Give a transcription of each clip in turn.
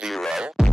zero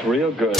That's real good.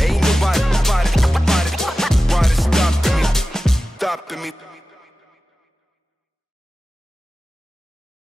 Ain't nobody, nobody, nobody, nobody stopping me, stopping me.